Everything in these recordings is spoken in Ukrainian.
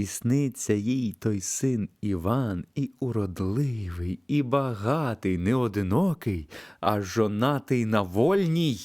І сниться їй той син Іван, і уродливий, і багатий, не одинокий, а жонатий на вольній.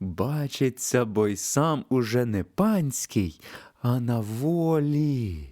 Бачиться, бо й сам уже не панський, а на волі.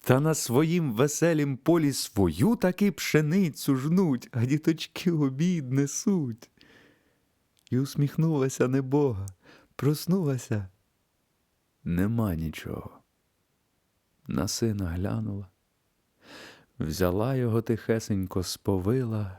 Та на своїм веселім полі свою таки пшеницю жнуть, а діточки обід несуть. І усміхнулася небога, проснулася. Нема нічого. На сина глянула, взяла його тихесенько сповила,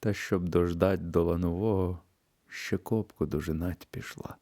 та щоб дождать до ланового, ще копку дожинать пішла.